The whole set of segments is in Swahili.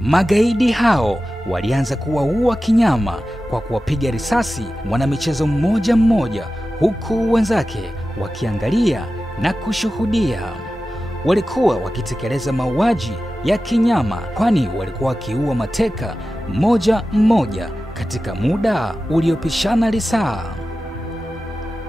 Magaidi hao walianza kuwaua kinyama kwa kuwapiga risasi mwanamichezo mmoja mmoja, huku wenzake wakiangalia na kushuhudia. Walikuwa wakitekeleza mauaji ya kinyama, kwani walikuwa wakiua mateka mmoja mmoja katika muda uliopishana lisaa.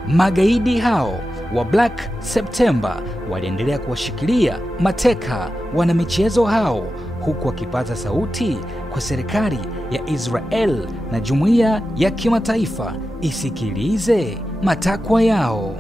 Magaidi hao wa Black September waliendelea kuwashikilia mateka wanamichezo hao huku akipata sauti kwa serikali ya Israel na jumuiya ya kimataifa isikilize matakwa yao.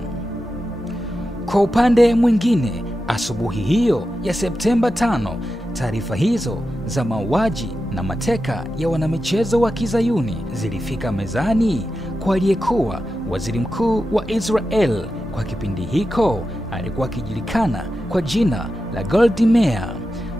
Kwa upande mwingine, asubuhi hiyo ya Septemba 5, taarifa hizo za mauaji na mateka ya wanamichezo wa Kizayuni zilifika mezani kwa aliyekuwa waziri mkuu wa Israel kwa kipindi hiko, alikuwa akijulikana kwa jina la Golda Meir.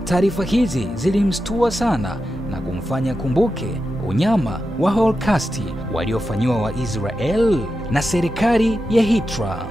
Taarifa hizi zilimstua sana na kumfanya kumbuke unyama wa holkasti waliofanyiwa Waisrael na serikali ya hitra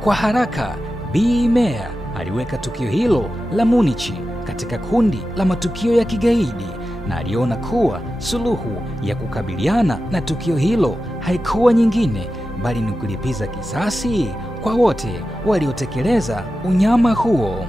Kwa haraka, Bi Meir aliweka tukio hilo la munichi katika kundi la matukio ya kigaidi na aliona kuwa suluhu ya kukabiliana na tukio hilo haikuwa nyingine bali ni kulipiza kisasi kwa wote waliotekeleza unyama huo.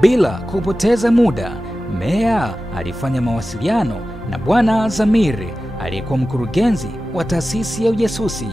Bila kupoteza muda, meya alifanya mawasiliano na Bwana Zamir aliyekuwa mkurugenzi wa taasisi ya ujasusi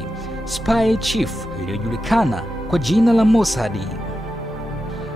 Spy Chief iliyojulikana kwa jina la Mossad.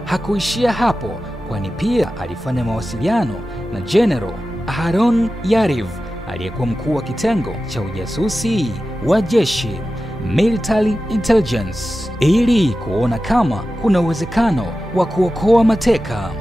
Hakuishia hapo, kwani pia alifanya mawasiliano na General Aharon Yariv aliyekuwa mkuu wa kitengo cha ujasusi wa jeshi military intelligence, ili kuona kama kuna uwezekano wa kuokoa mateka.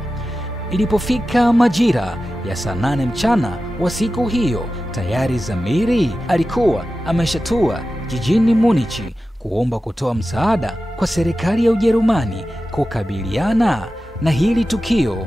Ilipofika majira ya saa nane mchana wa siku hiyo, tayari Zamiri alikuwa ameshatua jijini Munich kuomba kutoa msaada kwa serikali ya Ujerumani kukabiliana na hili tukio.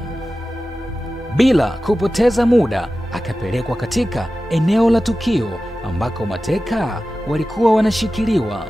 Bila kupoteza muda, akapelekwa katika eneo la tukio ambako mateka walikuwa wanashikiliwa.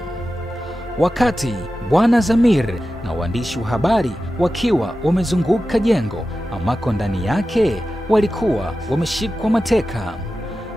Wakati Bwana Zamir na waandishi wa habari wakiwa wamezunguka jengo ambako ndani yake walikuwa wameshikwa mateka,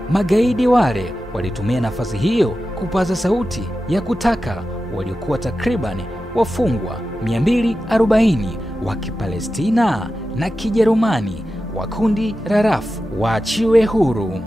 magaidi wale walitumia nafasi hiyo kupaza sauti ya kutaka waliokuwa takribani wafungwa 240 wa Kipalestina na Kijerumani wa kundi la RAF waachiwe huru.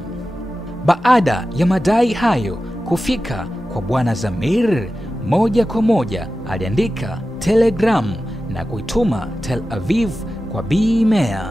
Baada ya madai hayo kufika kwa Bwana Zamir, moja kwa moja aliandika telegramu na kuituma Tel Aviv kwa Bi Meir.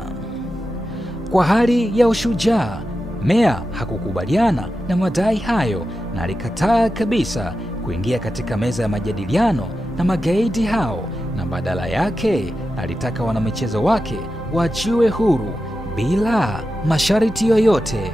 Kwa hali ya ushujaa, Meir hakukubaliana na madai hayo na alikataa kabisa kuingia katika meza ya majadiliano na magaidi hao, na badala yake alitaka wanamichezo wake waachiwe huru bila masharti yoyote.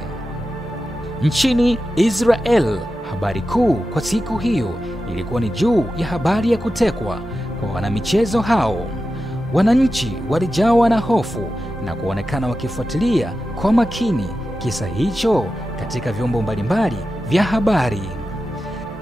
Nchini Israel, habari kuu kwa siku hiyo ilikuwa ni juu ya habari ya kutekwa kwa wanamichezo hao. Wananchi walijawa na hofu na kuonekana wakifuatilia kwa makini kisa hicho katika vyombo mbalimbali vya habari.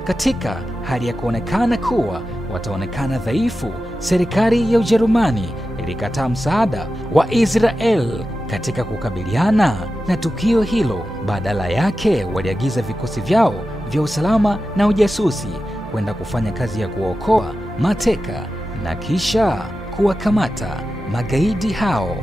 Katika hali ya kuonekana kuwa wataonekana dhaifu, serikali ya Ujerumani ilikataa msaada wa Israel katika kukabiliana na tukio hilo. Badala yake, waliagiza vikosi vyao vya usalama na ujasusi kwenda kufanya kazi ya kuokoa mateka na kisha kuwakamata magaidi hao.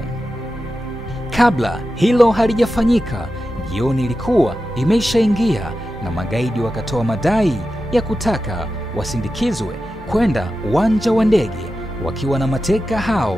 Kabla hilo halijafanyika, jioni ilikuwa imeshaingia na magaidi wakatoa madai ya kutaka wasindikizwe kwenda uwanja wa ndege wakiwa na mateka hao.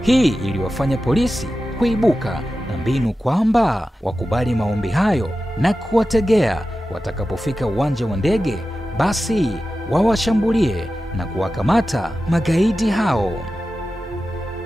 Hii iliwafanya polisi kuibuka na mbinu kwamba wakubali maombi hayo na kuwategea watakapofika uwanja wa ndege, basi wawashambulie na kuwakamata magaidi hao.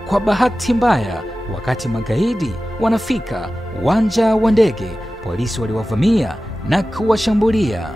Kwa bahati mbaya, wakati magaidi wanafika uwanja wa ndege, polisi waliwavamia na kuwashambulia.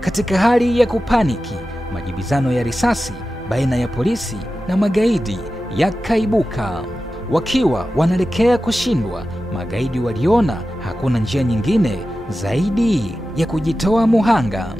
Katika hali ya kupaniki, majibizano ya risasi baina ya polisi na magaidi yakaibuka. Wakiwa wanaelekea kushindwa, magaidi waliona hakuna njia nyingine zaidi ya kujitoa muhanga.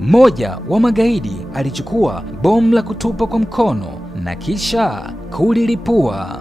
Mmoja wa magaidi alichukua bomu la kutupa kwa mkono na kisha kulilipua.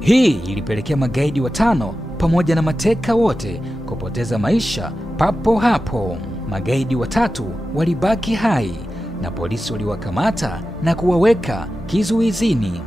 Hii ilipelekea magaidi watano pamoja na mateka wote kupoteza maisha papo hapo. Magaidi watatu walibaki hai na polisi waliwakamata na kuwaweka kizuizini.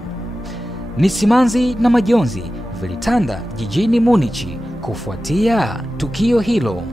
Ni simanzi na majonzi vilitanda jijini Munich kufuatia tukio hilo.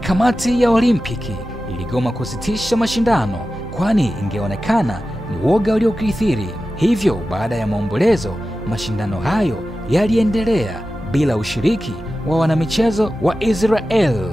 Kamati ya Olimpiki iligoma kusitisha mashindano kwani ingeonekana ni woga uliokithiri. Hivyo, baada ya maombolezo, mashindano hayo yaliendelea bila ushiriki wa wanamichezo wa Israel.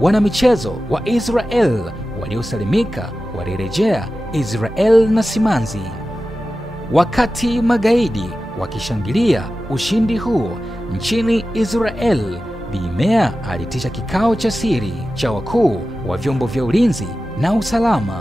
Wanamichezo wa Israel waliosalimika walirejea Israel na simanzi. Wakati magaidi wakishangilia ushindi huo nchini Israel, Bimea alitisha kikao cha siri cha wakuu wa vyombo vya ulinzi na usalama.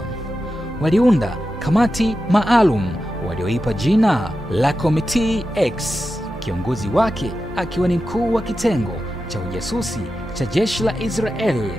Waliunda kamati maalum walioipa jina la Committee X, kiongozi wake akiwa ni mkuu wa kitengo cha ujasusi cha jeshi la Israel,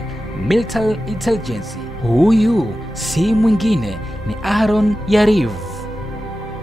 Military Intelligence. Huyu si mwingine ni Aaron Yariv.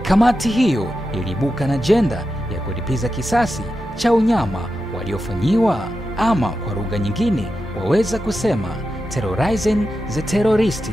Kamati hiyo ilibuka na jenda ya kulipiza kisasi cha unyama waliofanyiwa, ama kwa lugha nyingine waweza kusema terrorizing the terrorist.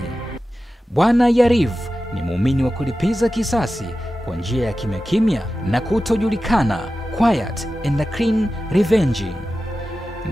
Bwana Yariv ni muumini wa kulipiza kisasi kwa njia ya kimya kimya na kutojulikana, quiet and clean revenge.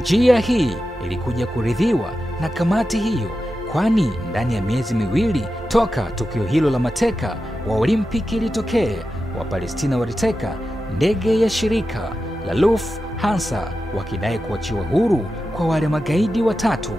Njia hii ilikuja kuridhiwa na kamati hiyo, kwani ndani ya miezi miwili toka tukio hilo la mateka wa Olimpiki ilitokee, Wapalestina waliteka ndege ya shirika la luf hansa wakidai kuachiwa huru kwa wale magaidi watatu.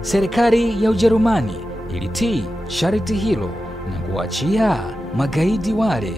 Serikali ya Ujerumani ilitii sharti hilo na kuachia magaidi wale.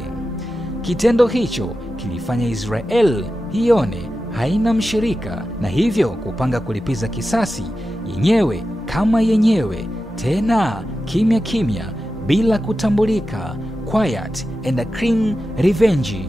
Kitendo hicho kilifanya Israel ione haina mshirika na hivyo kupanga kulipiza kisasi yenyewe kama yenyewe, tena kimya kimya, bila kutambulika, quiet and a clean revenge.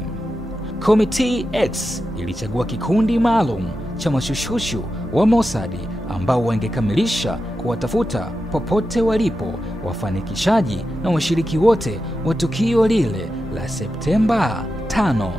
Committee X ilichagua kikundi maalum cha mashushushu wa Mossad ambao wangekamilisha kuwatafuta popote walipo wafanikishaji na washiriki wote wa tukio lile la Septemba 5.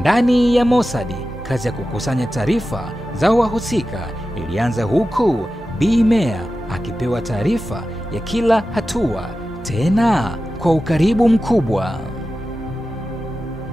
Ndani ya Mossad, kazi ya kukusanya taarifa za wahusika ilianza huku Bi akipewa taarifa ya kila hatua, tena kwa ukaribu mkubwa.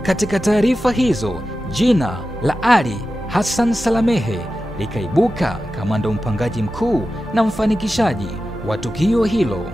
Katika taarifa hizo, jina la Ali Hassan Salamehe likaibuka kama ndo mpangaji mkuu na mfanikishaji wa tukio hilo.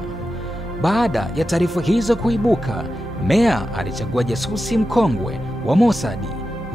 Baada ya taarifa hizo kuibuka, Meya alichagua jasusi mkongwe wa Mossad.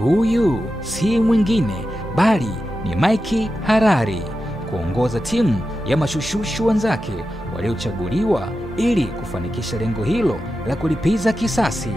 Huyu si mwingine bali ni Mike Harari kuongoza timu ya mashushushu wenzake waliochaguliwa ili kufanikisha lengo hilo la kulipiza kisasi.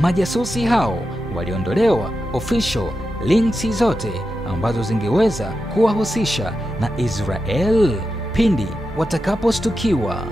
Majasusi hao waliondolewa official links zote ambazo zingeweza kuwahusisha na Israel pindi watakapostukiwa.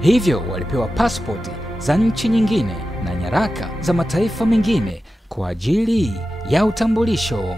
Hivyo walipewa pasipoti za nchi nyingine na nyaraka za mataifa mengine kwa ajili ya utambulisho.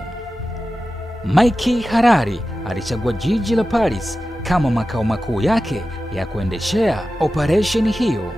Mike Harari alichagua jiji la Paris kama makao makuu yake ya kuendeshea operesheni hiyo.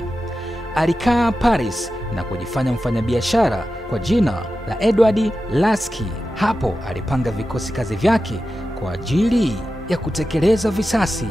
Alikaa Paris na kujifanya mfanyabiashara kwa jina la Edward Lasky. Hapo alipanga vikosi kazi vyake kwa ajili ya kutekeleza visasi.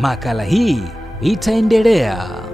Makala hii itaendelea.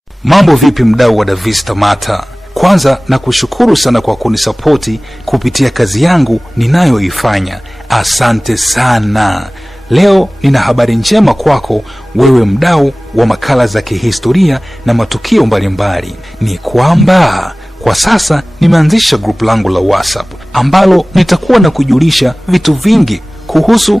Mambo vipi, mdau wa Davista Mata? Kwanza na kushukuru sana kwa kunisapoti kupitia kazi yangu ninayoifanya. Asante sana. Leo nina habari njema kwako wewe mdau wa makala za kihistoria na matukio mbalimbali. Ni kwamba kwa sasa nimeanzisha grupu langu la WhatsApp ambalo nitakuwa na kujulisha vitu vingi kuhusu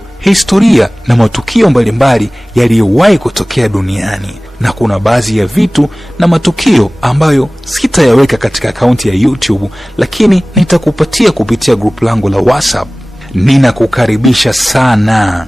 historia na matukio mbalimbali yaliyowahi kutokea duniani, na kuna baadhi ya vitu na matukio ambayo sitayaweka katika akaunti ya YouTube, lakini nitakupatia kupitia grupu langu la WhatsApp. Ninakukaribisha sana,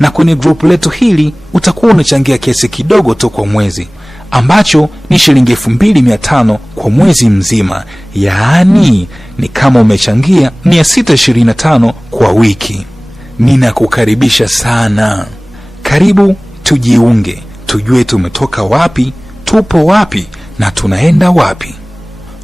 na kwenye grupu letu hili utakuwa unachangia kiasi kidogo tu kwa mwezi ambacho ni shilingi elfu mbili mia tano kwa mwezi mzima, yaani ni kama umechangia 625 kwa wiki. Ninakukaribisha sana, karibu tujiunge, tujue tumetoka wapi, tupo wapi na tunaenda wapi.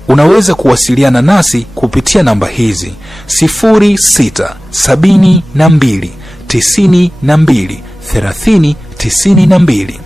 Unaweza kuwasiliana nasi kupitia namba hizi 0672 92 30 92.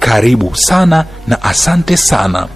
Karibu sana na asante sana.